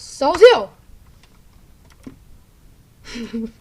싸우세요.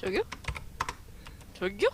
저기요? 저기요?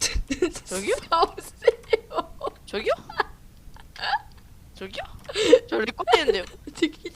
저기요? 싸우세요. 저기요? 저기요? 저 리코 있는데요. 저기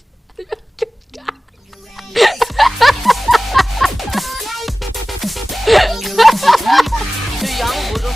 저희 양은 뭐죠?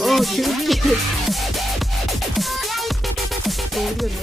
oh çocuk gibi. Doğruyor ya.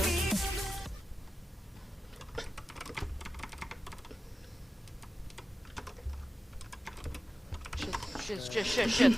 Shit, shit, shit, shit.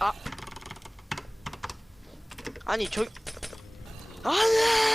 Ah. 아니 저 아네